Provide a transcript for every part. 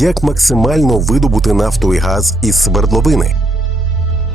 як максимально видобути нафту і газ із свердловини.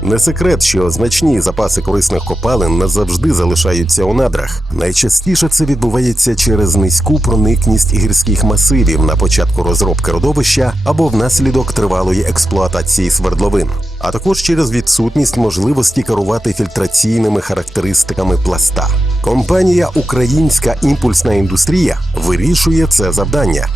Не секрет, що значні запаси корисних копалин назавжди залишаються у надрах. Найчастіше це відбувається через низьку проникність гірських масивів на початку розробки родовища або внаслідок тривалої експлуатації свердловин, а також через відсутність можливості керувати фільтраційними характеристиками пласта. Компанія Українська імпульсна індустрія вирішує це завдання.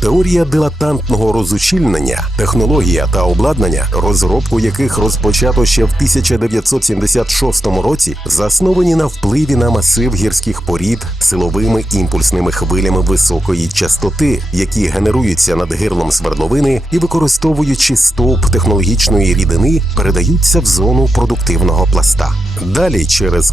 Теорія дилатантного розучільнення, технологія та обладнання, розробку яких розпочато ще в 1976 році, засновані на впливі на масив гірських порід силовими імпульсними хвилями високої частоти, які генеруються над гирлом свердловини і, використовуючи стовп технологічної рідини, передаються в зону продуктивного пласта. Далі через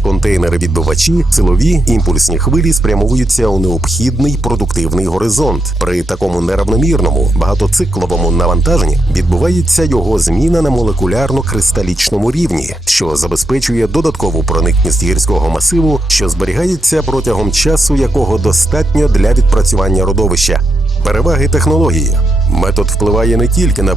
контейнери-відбивачі силові імпульсні хвилі спрямовуються у необхідний продуктивний горизонт. При такому неравномірному багатоцикловому навантаженні відбувається його зміна на молекулярно-кристалічному рівні, що забезпечує додаткову проникність гірського масиву, що зберігається протягом часу, якого достатньо для відпрацювання родовища. Переваги технології. Метод впливає не тільки на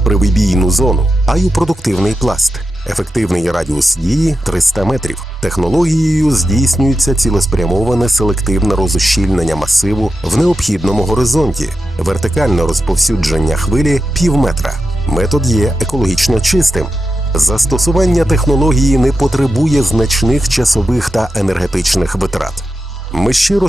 привибійну зону, а й у продуктивний пласт. Ефективний радіус дії 300 метрів. Технологією здійснюється цілеспрямоване селективне розущільнення масиву в необхідному горизонті, вертикальне розповсюдження хвилі пів метра. Метод є екологічно чистим. Застосування технології не потребує значних часових та енергетичних витрат. Ми щиро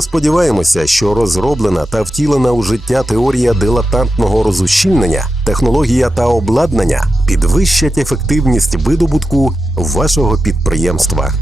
сподіваємося, що розроблена та втілена у життя теорія дилатантного розущільнення, технологія та обладнання підвищать ефективність видобутку вашого підприємства.